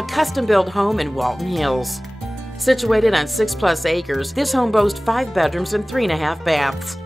a custom built home in Walton Hills. Situated on six plus acres, this home boasts five bedrooms and three and a half baths.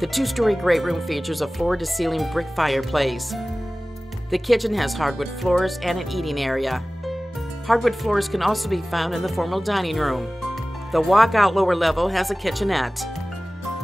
The two story great room features a floor to ceiling brick fireplace. The kitchen has hardwood floors and an eating area. Hardwood floors can also be found in the formal dining room. The walkout lower level has a kitchenette.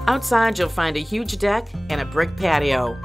Outside, you'll find a huge deck and a brick patio.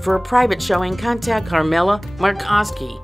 For a private showing, contact Carmela Markosky